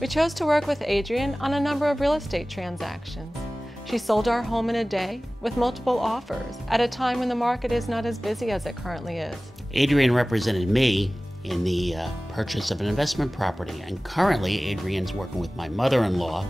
We chose to work with Adrienne on a number of real estate transactions. She sold our home in a day with multiple offers at a time when the market is not as busy as it currently is. Adrienne represented me in the uh, purchase of an investment property, and currently Adrienne's working with my mother in law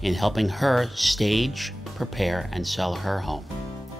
in helping her stage, prepare, and sell her home.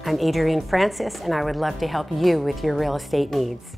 I'm Adrienne Francis, and I would love to help you with your real estate needs.